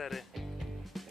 4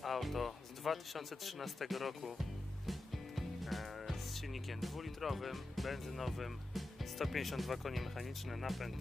auto z 2013 roku e, z silnikiem dwulitrowym, benzynowym 152 konie mechaniczne, napęd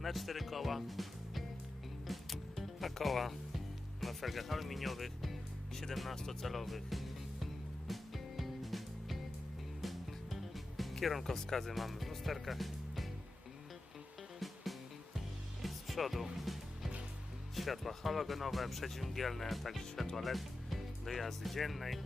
na 4 koła a koła na felgach aluminiowych 17-calowych kierunkowskazy mamy w lusterkach. Z przodu światła halogenowe, przeciwmgielne, a także światła LED do jazdy dziennej.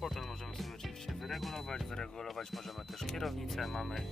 Fotel możemy sobie oczywiście wyregulować. Wyregulować możemy też kierownicę. Mamy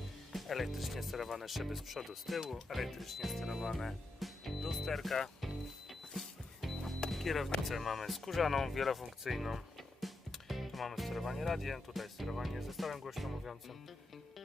elektrycznie sterowane szyby z przodu, z tyłu, elektrycznie sterowane lusterka. Kierownicę mamy skórzaną, wielofunkcyjną. Tu mamy sterowanie radiem, tutaj sterowanie zestawem głośnomówiącym.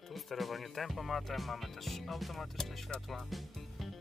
Tu sterowanie tempomatem, mamy też automatyczne światła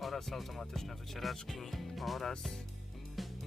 oraz automatyczne wycieraczki oraz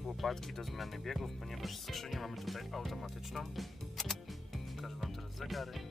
łopatki do zmiany biegów, ponieważ skrzynię mamy tutaj automatyczną. Pokażę Wam teraz zegary.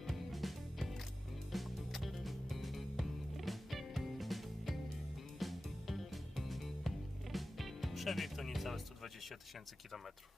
Przebieg to niecałe 120 tysięcy kilometrów.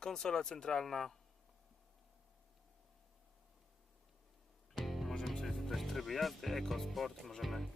Konsola centralna. Możemy sobie wybrać tryby jazdy, Eco Sport, możemy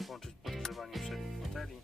włączyć podgrzewanie przednich foteli.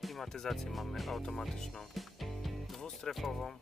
Klimatyzację mamy automatyczną, dwustrefową.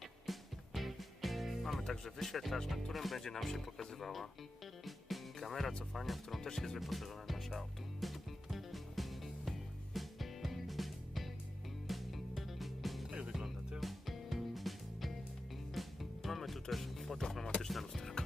Mamy także wyświetlacz, na którym będzie nam się pokazywała kamera cofania, w którą też jest wyposażone nasze auto. Też fotochromatyczne lusterko.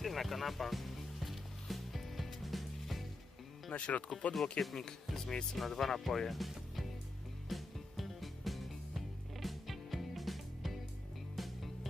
Tylna kanapa. Na środku podłokietnik z miejscem na dwa napoje.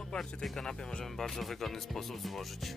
Oparcie tej kanapy możemy w bardzo wygodny sposób złożyć.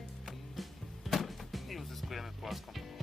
I uzyskujemy płaską podłogę.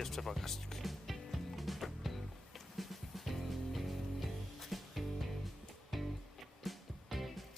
Jeszcze bagażnik.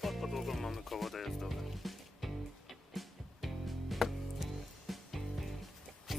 Pod podłogą mamy koło dojazdowe.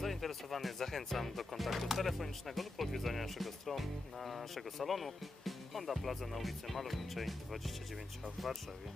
Zainteresowany zachęcam do kontaktu telefonicznego lub odwiedzania naszego stron, naszego salonu Honda Plaza na ulicy Malowniczej 29 w Warszawie.